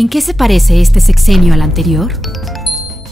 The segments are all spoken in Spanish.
¿En qué se parece este sexenio al anterior?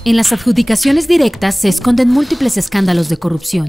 En las adjudicaciones directas se esconden múltiples escándalos de corrupción.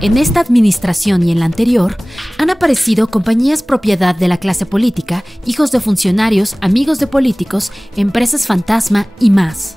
En esta administración y en la anterior han aparecido compañías propiedad de la clase política, hijos de funcionarios, amigos de políticos, empresas fantasma y más.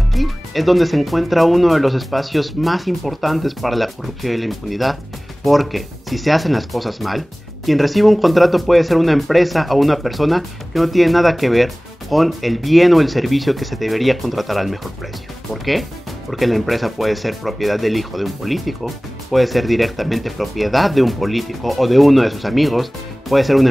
Aquí es donde se encuentra uno de los espacios más importantes para la corrupción y la impunidad, porque si se hacen las cosas mal, quien recibe un contrato puede ser una empresa o una persona que no tiene nada que ver con el bien o el servicio que se debería contratar al mejor precio. ¿Por qué? Porque la empresa puede ser propiedad del hijo de un político, puede ser directamente propiedad de un político o de uno de sus amigos, puede ser una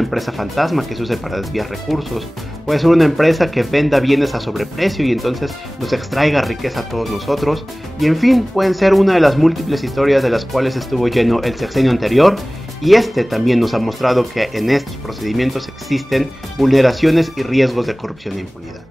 empresa fantasma que se use para desviar recursos, puede ser una empresa que venda bienes a sobreprecio y entonces nos extraiga riqueza a todos nosotros, y en fin, pueden ser una de las múltiples historias de las cuales estuvo lleno el sexenio anterior y este también nos ha mostrado que en estos procedimientos existen vulneraciones y riesgos de corrupción e impunidad.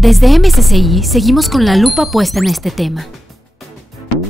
Desde MSCI seguimos con la lupa puesta en este tema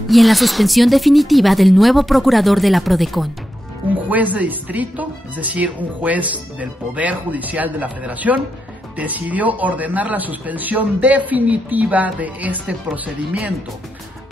y en la suspensión definitiva del nuevo procurador de la Prodecon. Un juez de distrito, es decir, un juez del Poder Judicial de la Federación, decidió ordenar la suspensión definitiva de este procedimiento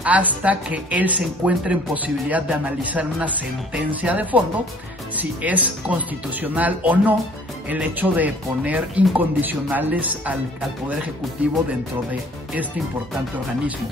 hasta que él se encuentre en posibilidad de analizar una sentencia de fondo si es constitucional o no el hecho de poner incondicionales al, Poder Ejecutivo dentro de este importante organismo.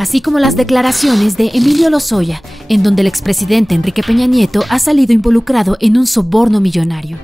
Así como las declaraciones de Emilio Lozoya, en donde el expresidente Enrique Peña Nieto ha salido involucrado en un soborno millonario.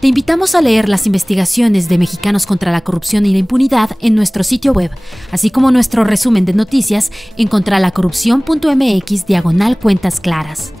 Te invitamos a leer las investigaciones de Mexicanos contra la Corrupción y la Impunidad en nuestro sitio web, así como nuestro resumen de noticias en contralacorrupción.mx diagonal cuentas claras.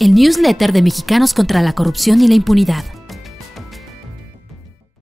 El newsletter de Mexicanos contra la Corrupción y la Impunidad.